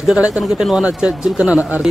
ठिका दाड़े पे नोना चे जिल कना ना आर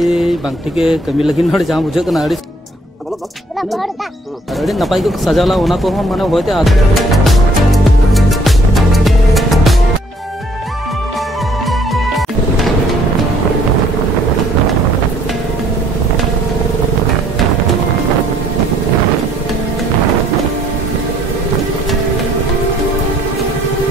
बांग ठिके कमी लगी नोड़ जहाँ बुझे नपाय सजाला ओना को हम माने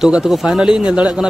तो गाते को फाइनली नेल दाड़े कना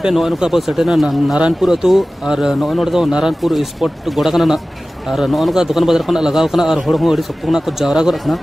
सेटेना नारायणपुर अतु और नोय नोड दो नारायणपुर स्पॉट गोड़ा कना और दुकान बाज़ार खना लगाव कना और होड़ हो अड़ी कना को जावरा गो रखना।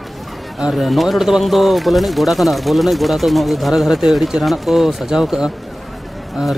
और नोय नोड दो बांग दो बोले गोड़ा कना, बोले नहीं गोड़ा तो धारे धारे ते अड़ी चेराना को सजाव का और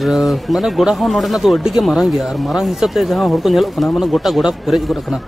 माने गोड़ा हो तो अड्डी के मारांग गया और मारांग हिसाब से जहाँ होड़ को नेलो कना, माने गोटा गोड़ा पेरेज गो रखना।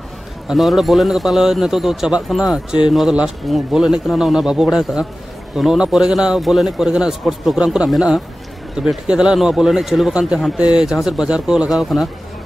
और बोले तो पाले ने तो कना, चे लास्ट बोले कना ना बाबू बड़ा का तो नो ना बोले नहीं पोरे स्पोर्ट्स प्रोग्राम को मेना। तो बेठके दला नो बोले नहीं चलू हांते जहाँ से बाज़ार को लगाव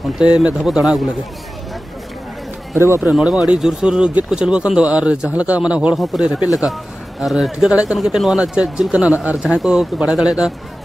उनते में धाबो दाना अगु लगे। अरे बाप रे, नोड़े मा ज़ोर सोर गेट को चलू दो और जहाँ लका माने होड़ हो पूरे रेपेल और ठिका दाड़े कन पे नोना चे जिल कना ना और जहाँ को बड़ा दाड़े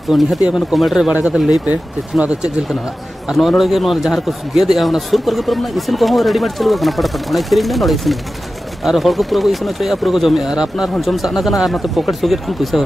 तो निहती माने कमेंट रे बड़ा कते पे तितना चे जिल कना और नो नोड़े के नो जहाँ को गेद सुर पूरा इसिन को रेडीमेड चलू फटाफट। ओने किरिंग में नोड़े को पूरा को इसिन चोया पूरा को जमे अपना हम जम नते पॉकेट सुगेट खन पैसा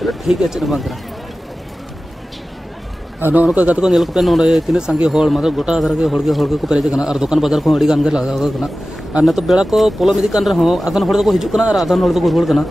चलो ठीक है बांग करा नौका गाते को नेल को पे नोड़े तीन संगे मतलब गोटा धर के होड़ के होड़ के पेरेज कना और दुकान बाज़ार को नतो बेड़ा को पोलो मिदी कान रहो आधन होड़ को हिजु कना और आधन होड़ को रुड़ कना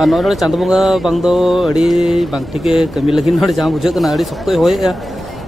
और नोड़े चाँद बंगा ठीके कमी लगी नोड़े जहाँ बुझे कना अड़ी सख्त होय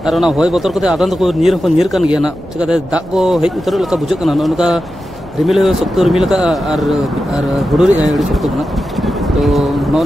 और होय बतर को आधन को नीर को नीर कान गया ना चिकाते दाग को हेज उतर लका बुझे कना नोनका रिमिल सख्त रिमिल का अड़ी सख्त तो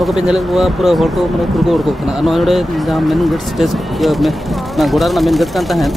को नेले हुआ पूरा होड़ को माने पूरा को उड़को कना नोड़े जहाँ मेन गेट स्टेज में ना गोड़ा ना मेन गेट कान तहन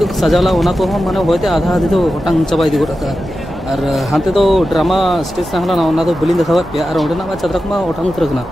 को को हम माने होयते आधा आधी तो चबाई दी गोटा और हांते तो ड्रामा स्टेज तहला ना ओना तो बलिंग देखावत पे और ओंडे ना मा चद्रक मा ओटांग उतर कना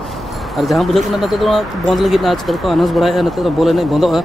और जहाँ बुझे तो बंद लगी ना आज को अनाउंस बड़ाया नते तो बोले बंदोगा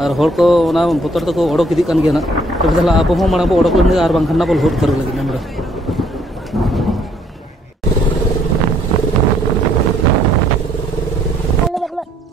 और होड़ को ओना बोतर तो को ओडोक इदी कान गया ना तो बिदला आप हो माना बो ओडोक लेने और बांग खन्ना बोल होड़ कर लगी नमड़ा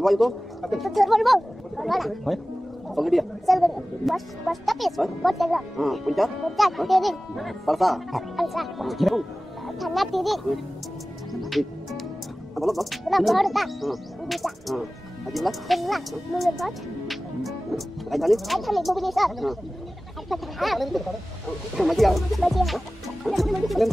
Apa itu? Hai. Panggil dia. Hmm, puncak. Palsa. Apa lo? Ayo, kami bubu